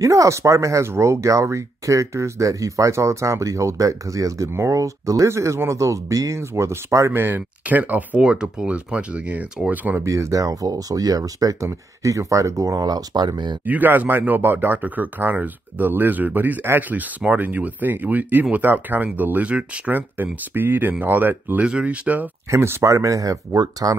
You know how Spider-Man has rogue gallery characters that he fights all the time, but he holds back because he has good morals? The Lizard is one of those beings where the Spider-Man can't afford to pull his punches against, or it's going to be his downfall. So yeah, respect him. He can fight a going all out Spider-Man. You guys might know about Dr. Curt Connors, the Lizard, but he's actually smarter than you would think. Even without counting the Lizard strength and speed and all that lizardy stuff, him and Spider-Man have worked time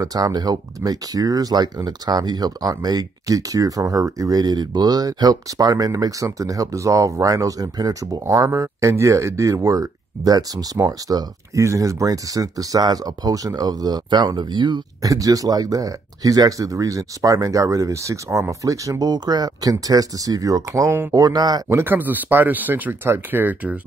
to time to help make cures, like in the time he helped Aunt May get cured from her irradiated blood, helped Spider-Man to make something to help dissolve Rhino's impenetrable armor. And yeah, it did work. That's some smart stuff. Using his brain to synthesize a potion of the fountain of youth, just like that. He's actually the reason Spider-Man got rid of his six arm affliction bullcrap. Can test to see if you're a clone or not. When it comes to spider-centric type characters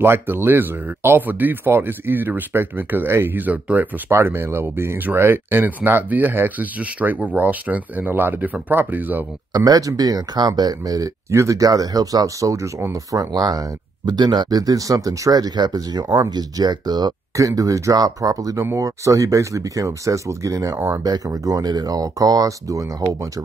like the lizard, off of default, it's easy to respect him because, hey, he's a threat for Spider-Man level beings, right? And it's not via hacks, it's just straight with raw strength and a lot of different properties of him. Imagine being a combat medic. You're the guy that helps out soldiers on the front line. But then, uh, then something tragic happens and your arm gets jacked up. Couldn't do his job properly no more. So he basically became obsessed with getting that arm back and regrowing it at all costs, doing a whole bunch of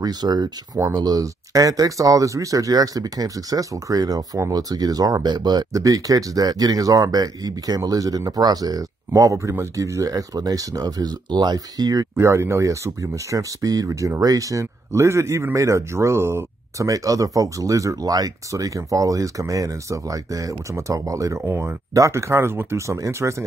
research, formulas. And thanks to all this research, he actually became successful creating a formula to get his arm back. But the big catch is that getting his arm back, he became a lizard in the process. Marvel pretty much gives you an explanation of his life here. We already know he has superhuman strength, speed, regeneration. Lizard even made a drug to make other folks lizard-like so they can follow his command and stuff like that, which I'm going to talk about later on. Dr. Connors went through some interesting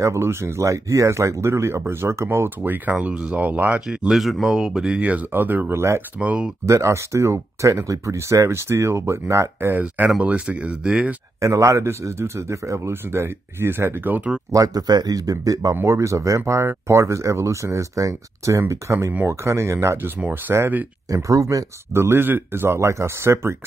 evolutions. Like, he has like literally a berserker mode to where he kind of loses all logic, lizard mode, but then he has other relaxed modes that are still technically pretty savage still, but not as animalistic as this. And a lot of this is due to the different evolutions that he has had to go through, like the fact he's been bit by Morbius, a vampire. Part of his evolution is thanks to him becoming more cunning and not just more savage. Improvements. The lizard is like a separate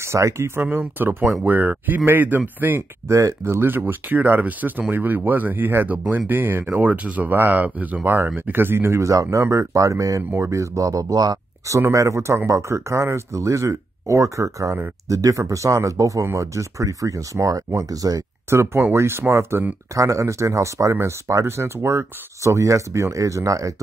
psyche from him to the point where he made them think that the lizard was cured out of his system when he really wasn't. He had to blend in in order to survive his environment because he knew he was outnumbered. Spider-Man, Morbius, blah, blah, blah. So no matter if we're talking about Curt Connors, the lizard or Curt Connor, the different personas, both of them are just pretty freaking smart, one could say. To the point where he's smart enough to kind of understand how Spider-Man's spider sense works, so he has to be on edge and not act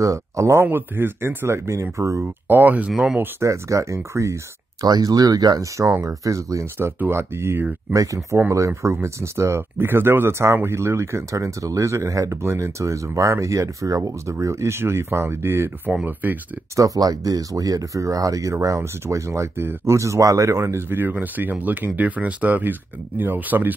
up. Along with his intellect being improved, all his normal stats got increased like he's literally gotten stronger physically and stuff throughout the years, making formula improvements and stuff. Because there was a time where he literally couldn't turn into the lizard and had to blend into his environment. He had to figure out what was the real issue. He finally did. The formula fixed it. Stuff like this, where he had to figure out how to get around a situation like this. Which is why later on in this video, you're going to see him looking different and stuff. He's, you know, some of these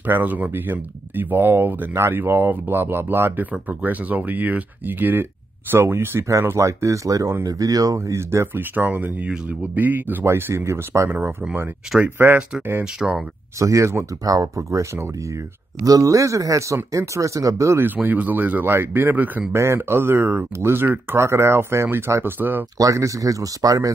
panels are going to be him evolved and not evolved, blah, blah, blah, different progressions over the years. You get it? So when you see panels like this later on in the video, he's definitely stronger than he usually would be. This is why you see him giving Spider-Man a run for the money. Straight faster and stronger. So he has went through power progression over the years. The lizard had some interesting abilities when he was the lizard, like being able to command other lizard, crocodile family type of stuff. Like in this case with Spider-Man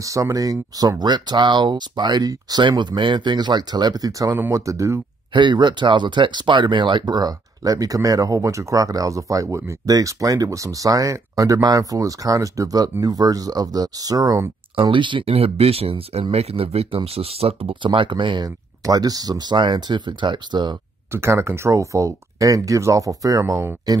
summoning some reptile, Spidey. Same with Man-Thing, it's like telepathy telling him what to do. Hey, reptiles attack Spider-Man like, bruh. Let me command a whole bunch of crocodiles to fight with me. They explained it with some science. Under mindfulness, Connors developed new versions of the serum, unleashing inhibitions and making the victim susceptible to my command. Like this is some scientific type stuff to kind of control folk and gives off a pheromone in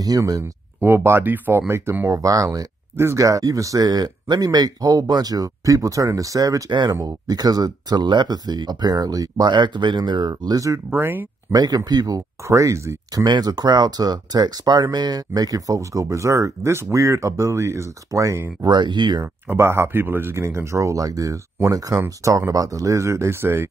humans will by default make them more violent. This guy even said, let me make a whole bunch of people turn into savage animals because of telepathy, apparently, by activating their lizard brain making people crazy. Commands a crowd to attack Spider-Man, making folks go berserk. This weird ability is explained right here about how people are just getting controlled like this. When it comes talking about the lizard, they say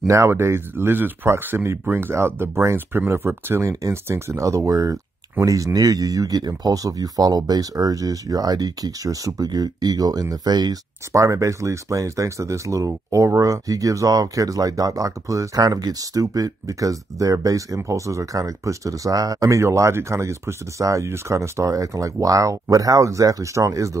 nowadays lizard's proximity brings out the brain's primitive reptilian instincts. In other words, when he's near you, you get impulsive, you follow base urges, your ID kicks your super ego in the face. Spider-Man basically explains thanks to this little aura he gives off, characters like Doc Octopus kind of get stupid because their base impulses are kind of pushed to the side. I mean, your logic kind of gets pushed to the side. You just kind of start acting like wow. But how exactly strong is the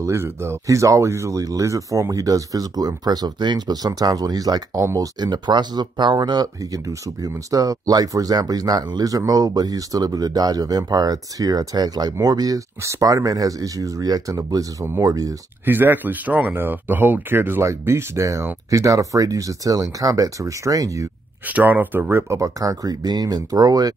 lizard though? He's always usually lizard form when he does physical impressive things, but sometimes when he's like almost in the process of powering up, he can do superhuman stuff. Like for example, he's not in lizard mode, but he's still able to dodge a vampire tier attacks like Morbius. Spider-Man has issues reacting to blizzards from Morbius. He's actually strong enough to hold characters like Beast down. He's not afraid to use his tail in combat to restrain you. Strong enough to rip up a concrete beam and throw it.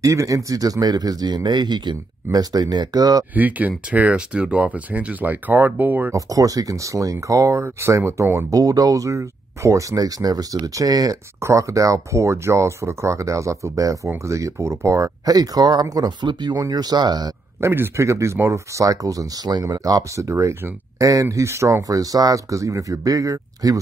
Even entities that's made of his DNA, he can mess their neck up. He can tear steel door off his hinges like cardboard. Of course, he can sling cars. Same with throwing bulldozers Poor snakes never stood a chance. Crocodile, poor jaws for the crocodiles. I feel bad for them because they get pulled apart. Hey, car, I'm going to flip you on your side. Let me just pick up these motorcycles and sling them in the opposite direction. And he's strong for his size because even if you're bigger, he will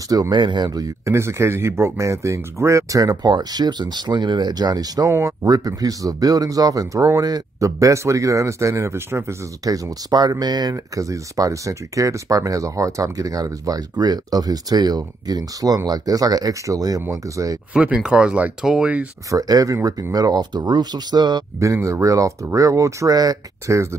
still manhandle you. In this occasion, he broke Man-Thing's grip, tearing apart ships and slinging it at Johnny Storm, ripping pieces of buildings off and throwing it. The best way to get an understanding of his strength is his occasion with Spider-Man because he's a spider-centric character. Spider-Man has a hard time getting out of his vice grip of his tail, getting slung like that. It's like an extra limb, one could say. Flipping cars like toys, forever ripping metal off the roofs of stuff, bending the rail off the railroad track, tears the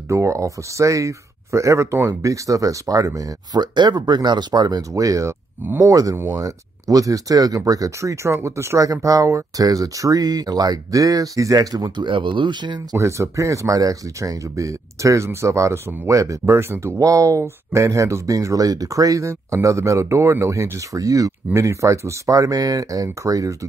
door off a safe, forever throwing big stuff at Spider-Man, forever breaking out of Spider-Man's web more than once, with his tail can break a tree trunk with the striking power, tears a tree, and like this, he's actually went through evolutions where his appearance might actually change a bit. Tears himself out of some webbing, bursting through walls, manhandles beings related to Kraven, another metal door, no hinges for you, many fights with Spider-Man, and craters the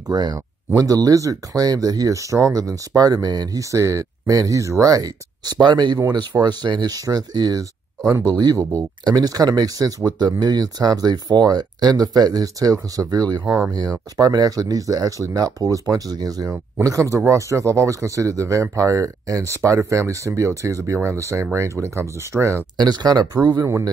ground. When the lizard claimed that he is stronger than Spider-Man, he said, man, he's right. Spider-Man even went as far as saying his strength is unbelievable. I mean, this kind of makes sense with the million times they fought and the fact that his tail can severely harm him. Spider-Man actually needs to actually not pull his punches against him. When it comes to raw strength, I've always considered the vampire and spider family symbiote tiers to be around the same range when it comes to strength. And it's kind of proven when the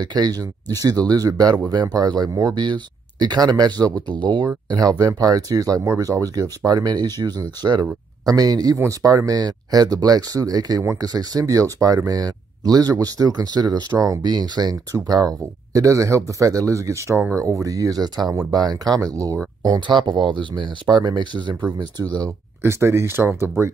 occasion you see the lizard battle with vampires like Morbius. It kind of matches up with the lore and how vampire tiers like Morbius always give Spider-Man issues and etc. I mean, even when Spider-Man had the black suit, aka one could say symbiote Spider-Man, Lizard was still considered a strong being, saying too powerful. It doesn't help the fact that Lizard gets stronger over the years as time went by in comic lore. On top of all this, man, Spider-Man makes his improvements too, though. It's stated he's strong enough to break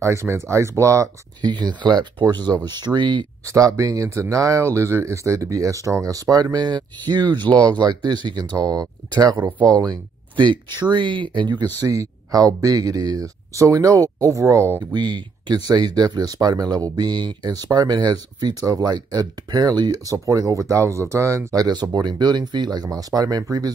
Iceman's ice blocks. He can collapse portions of a street. Stop being in denial. Lizard is stated to be as strong as Spider-Man. Huge logs like this he can tall. Tackle the falling thick tree. And you can see how big it is. So we know overall, we can say he's definitely a Spider-Man level being. And Spider-Man has feats of like apparently supporting over thousands of tons, like that supporting building feat, like in my Spider-Man previous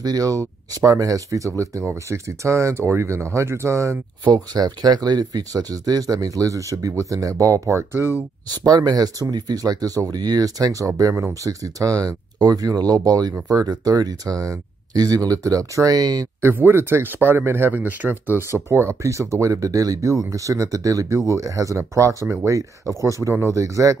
video. Spider-Man has feats of lifting over 60 tons or even 100 tons. Folks have calculated feats such as this. That means Lizard should be within that ballpark too. Spider-Man has too many feats like this over the years. Tanks are bare minimum 60 tons. Or if you want to lowball even further, 30 tons. He's even lifted up train. If we're to take Spider-Man having the strength to support a piece of the weight of the Daily Bugle, and considering that the Daily Bugle has an approximate weight, of course we don't know the exact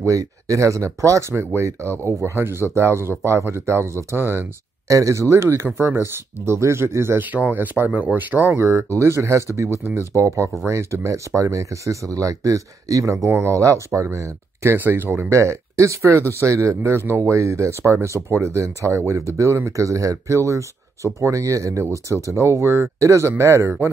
weight, it has an approximate weight of over hundreds of thousands or 500 thousands of tons. And it's literally confirmed that the Lizard is as strong as Spider-Man or stronger. The Lizard has to be within this ballpark of range to match Spider-Man consistently like this, even on going all out Spider-Man. Can't say he's holding back. It's fair to say that there's no way that Spider-Man supported the entire weight of the building because it had pillars, supporting it and it was tilting over. It doesn't matter. One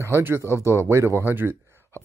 hundredth of the weight of a hundred,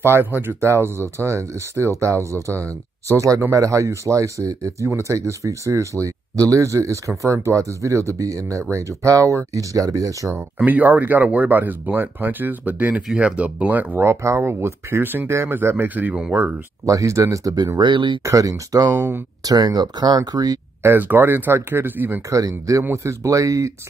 five hundred thousands of tons is still thousands of tons. So it's like no matter how you slice it, if you want to take this feat seriously, the lizard is confirmed throughout this video to be in that range of power. You just got to be that strong. I mean, you already got to worry about his blunt punches, but then if you have the blunt raw power with piercing damage, that makes it even worse. Like he's done this to Ben Reilly, cutting stone, tearing up concrete, Asgardian type characters, even cutting them with his blades,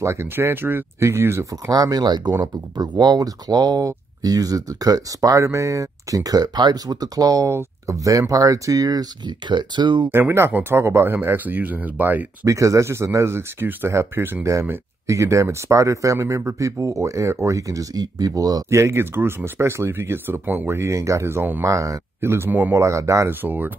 like Enchantress. He can use it for climbing, like going up a brick wall with his claws. He uses it to cut Spider-Man, can cut pipes with the claws. Vampire tiers get cut too. And we're not going to talk about him actually using his bites because that's just another excuse to have piercing damage he can damage spider family member people or or he can just eat people up. Yeah, it gets gruesome, especially if he gets to the point where he ain't got his own mind. He looks more and more like a dinosaur. Of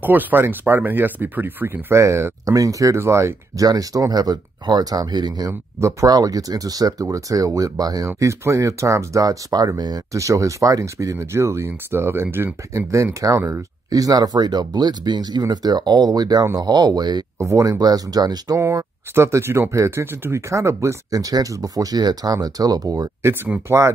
course, fighting Spider-Man, he has to be pretty freaking fast. I mean, characters like Johnny Storm have a hard time hitting him. The Prowler gets intercepted with a tail whip by him. He's plenty of times dodged Spider-Man to show his fighting speed and agility and stuff, and then, and then counters. He's not afraid to blitz beings even if they're all the way down the hallway, avoiding blasts from Johnny Storm. Stuff that you don't pay attention to. He kind of blitzed Enchantress before she had time to teleport. It's implied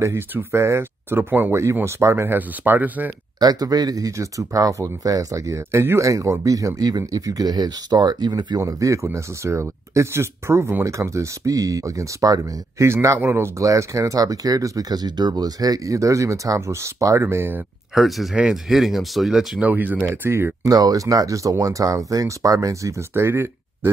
that he's too fast to the point where even when Spider-Man has his spider sense activated, he's just too powerful and fast, I guess. And you ain't going to beat him even if you get a head start, even if you're on a vehicle necessarily. It's just proven when it comes to his speed against Spider-Man. He's not one of those glass cannon type of characters because he's durable as heck. There's even times where Spider-Man hurts his hands hitting him, so he lets you know he's in that tier. No, it's not just a one-time thing. Spider-Man's even stated that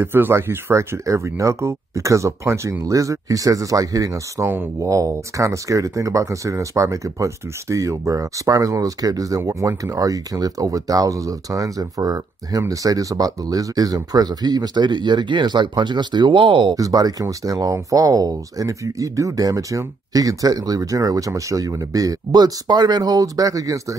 it feels like he's fractured every knuckle because of punching Lizard. He says it's like hitting a stone wall. It's kind of scary to think about considering that Spider-Man can punch through steel, bro. Spider-Man's one of those characters that one can argue can lift over thousands of tons. And for him to say this about the lizard is impressive. He even stated yet again, it's like punching a steel wall. His body can withstand long falls. And if you do damage him, he can technically regenerate, which I'm going to show you in a bit. But Spider-Man holds back against, the,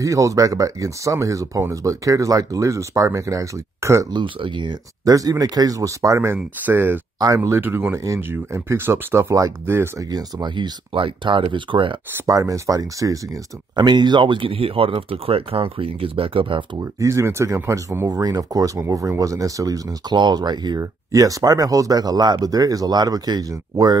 he holds back against some of his opponents, but characters like the Lizard, Spider-Man can actually cut loose against. There's even occasions where Spider-Man says, I'm literally going to end you and picks up stuff like this against him. Like he's like tired of his crap. Spider-Man's fighting serious against him. I mean, he's always getting hit hard enough to crack concrete and gets back up afterward. He's even taking punches from Wolverine, of course, when Wolverine wasn't necessarily using his claws right here. Yeah, Spider-Man holds back a lot, but there is a lot of occasions where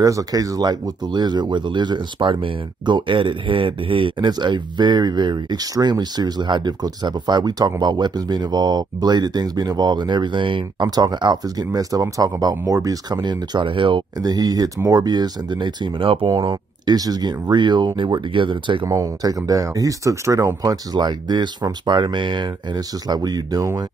there's occasions like with the Lizard, where the Lizard and Spider-Man go at it head to head. And it's a very, very, extremely seriously high difficulty type of fight. We talking about weapons being involved, bladed things being involved and everything. I'm talking outfits getting messed up. I'm talking about Morbius coming in to try to help. And then he hits Morbius and then they teaming up on him it's just getting real. They work together to take him on, take him down. And he's took straight on punches like this from Spider-Man. And it's just like, what are you doing?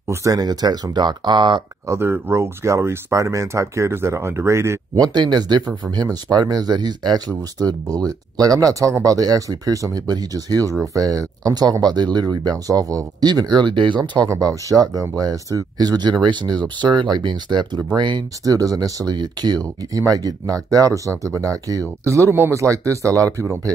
Withstanding attacks from Doc Ock, other Rogues Gallery Spider-Man type characters that are underrated. One thing that's different from him and Spider-Man is that he's actually withstood bullets. Like, I'm not talking about they actually pierce him, but he just heals real fast. I'm talking about they literally bounce off of him. Even early days, I'm talking about shotgun blasts too. His regeneration is absurd, like being stabbed through the brain. Still doesn't necessarily get killed. He might get knocked out or something, but not killed. There's little moments like this that a lot of people don't pay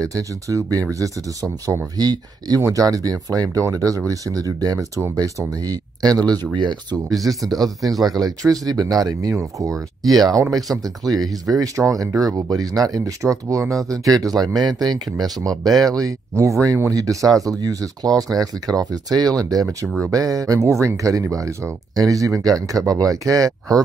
attention to, being resistant to some form of heat. Even when Johnny's being flamed on, it doesn't really seem to do damage to him based on the heat. And the lizard reacts to. Resistant to other things like electricity, but not immune, of course. Yeah, I want to make something clear. He's very strong and durable, but he's not indestructible or nothing. Characters like Man-Thing can mess him up badly. Wolverine, when he decides to use his claws, can actually cut off his tail and damage him real bad. Mean, Wolverine can cut anybody, so. And he's even gotten cut by Black Cat. Her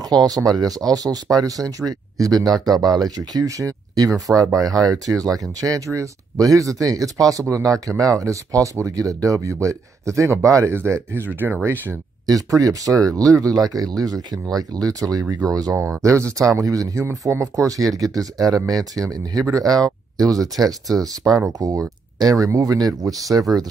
claw, somebody that's also spider-centric. He's been knocked out by electrocution even fried by higher tiers like Enchantress. But here's the thing, it's possible to knock him out and it's possible to get a W, but the thing about it is that his regeneration is pretty absurd. Literally like a lizard can like literally regrow his arm. There was this time when he was in human form, of course, he had to get this adamantium inhibitor out. It was attached to spinal cord and removing it would sever the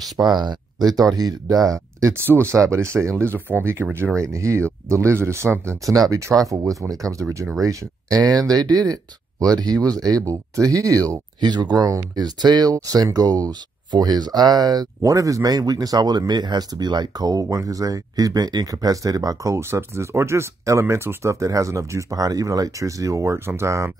spine. They thought he'd die. It's suicide, but they say in lizard form he can regenerate and heal. The lizard is something to not be trifled with when it comes to regeneration. And they did it but he was able to heal. He's regrown his tail. Same goes for his eyes. One of his main weakness, I will admit, has to be like cold, one could say. He's been incapacitated by cold substances or just elemental stuff that has enough juice behind it. Even electricity will work sometimes.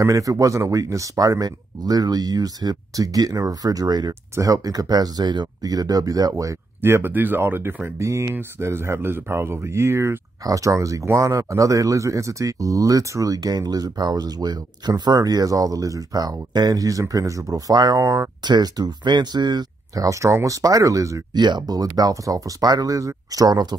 I mean, if it wasn't a weakness, Spider-Man literally used him to get in a refrigerator to help incapacitate him to get a W that way. Yeah, but these are all the different beings that have lizard powers over years. How strong is Iguana? Another lizard entity literally gained lizard powers as well. Confirmed he has all the lizard's power. And he's impenetrable to firearm, tears through fences. How strong was Spider Lizard? Yeah, bullets bounce off a Spider Lizard. Strong enough to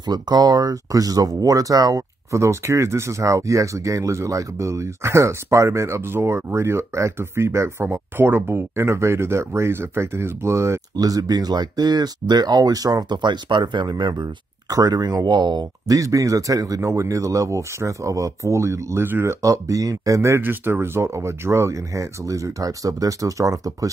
flip cars, pushes over water tower, for those curious, this is how he actually gained lizard-like abilities. Spider-Man absorbed radioactive feedback from a portable innovator that rays affected his blood. Lizard beings like this, they're always strong enough to fight Spider family members cratering a wall. These beings are technically nowhere near the level of strength of a fully lizard up being, and they're just the result of a drug enhanced lizard type stuff, but they're still strong enough to push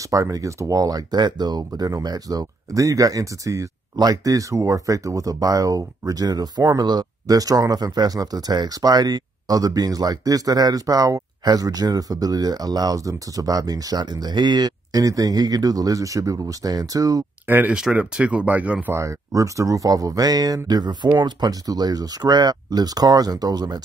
Spider-Man against the wall like that though, but they're no match though. And then you got entities like this who are affected with a bio-regenerative formula, they're strong enough and fast enough to tag Spidey. Other beings like this that had his power has regenerative ability that allows them to survive being shot in the head. Anything he can do, the lizard should be able to withstand too. And is straight up tickled by gunfire. Rips the roof off a van, different forms, punches through layers of scrap, lifts cars and throws them at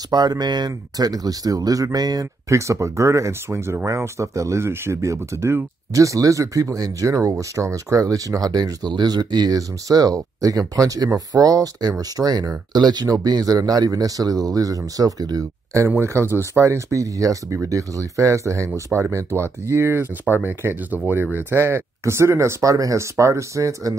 Spider-Man, technically still Lizard Man, picks up a girder and swings it around, stuff that Lizard should be able to do. Just lizard people in general were strong as crap. Let you know how dangerous the lizard is himself. They can punch Emma Frost and restrain her. To let you know beings that are not even necessarily the lizard himself could do. And when it comes to his fighting speed, he has to be ridiculously fast to hang with Spider-Man throughout the years. And Spider-Man can't just avoid every attack. Considering that Spider-Man has spider sense and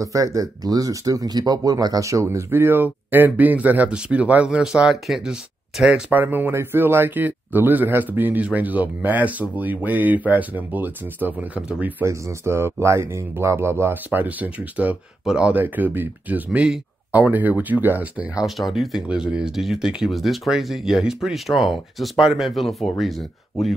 the fact that the lizard still can keep up with him like I showed in this video. And beings that have the speed of light on their side can't just tag Spider-Man when they feel like it. The lizard has to be in these ranges of massively way faster than bullets and stuff when it comes to reflexes and stuff, lightning, blah, blah, blah, spider-centric stuff. But all that could be just me. I want to hear what you guys think. How strong do you think Lizard is? Did you think he was this crazy? Yeah, he's pretty strong. He's a Spider-Man villain for a reason. What do you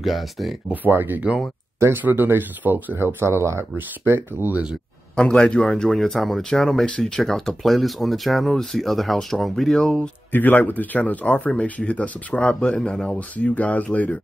guys think? Before I get going, thanks for the donations, folks. It helps out a lot. Respect Lizard. I'm glad you are enjoying your time on the channel. Make sure you check out the playlist on the channel to see other How Strong videos. If you like what this channel is offering, make sure you hit that subscribe button and I will see you guys later.